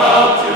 out